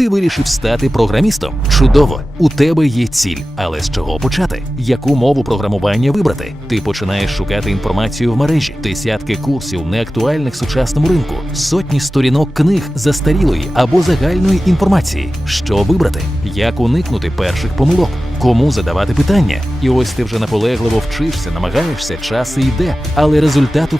Ти вирішив стати програмістом? Чудово! У тебе є ціль, але з чого почати? Яку мову програмування вибрати? Ти починаєш шукати інформацію в мережі, десятки курсів неактуальних сучасному ринку, сотні сторінок книг застарілої або загальної інформації. Що вибрати? Як уникнути перших помилок? Кому задавати питання? І ось ти вже наполегливо вчишся, намагаєшся, час і йде, але результату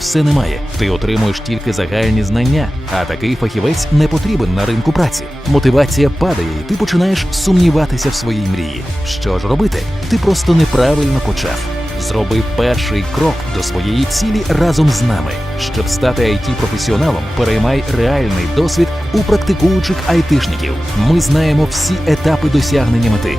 все немає. Ти отримуєш тільки загальні знання, а такий фахівець не потрібен на ринку праці. Мотивація падає, і ти починаєш сумніватися в своїй мрії. Що ж робити? Ти просто неправильно почав. Зроби перший крок до своєї цілі разом з нами. Щоб стати it професіоналом переймай реальний досвід у практикуючих айтишників. Ми знаємо всі етапи досягнення мети.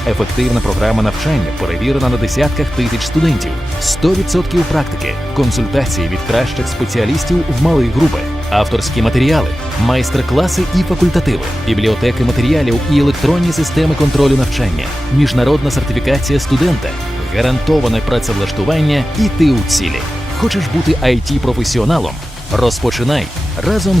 Ефективна програма навчання перевірена на десятках тисяч студентів, 100% практики, консультації від кращих спеціалістів в малих групах, авторські матеріали, майстер-класи і факультативи, бібліотеки матеріалів і електронні системи контролю навчання, міжнародна сертифікація студента, гарантоване працевлаштування і ти у цілі. Хочеш бути it професіоналом? Розпочинай разом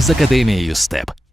з академією СТЕП.